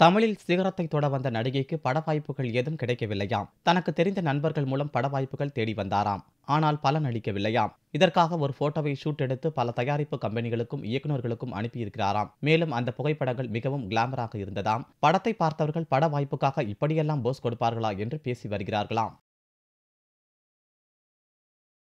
தமிழில் சிகரத்தை தொட வந்த நடிகைக்கு பட வாய்ப்புகள் ஏதும் கிடைக்கவில்லையாம். தனக்கு தெரிந்த நண்பர்கள் மூலம் பட வாய்ப்புகள் தேடி வந்தாராம். ஆனால் பலன் அளிக்கவில்லையாம். இதற்காக ஒரு போட்டோவை ஷூட் எடுத்து பல தயாரிப்பு கம்பெனிகளுக்கும் இயக்குநர்களுக்கும் அனுப்பியிருக்கிறாராம். மேலும் அந்த புகைப்படங்கள் மிகவும் கிளாமராக இருந்ததாம். படத்தை பார்த்தவர்கள் பட வாய்ப்புக்காக இப்படியெல்லாம் போஸ் கொடுப்பார்களா என்று பேசி வருகிறார்களாம்.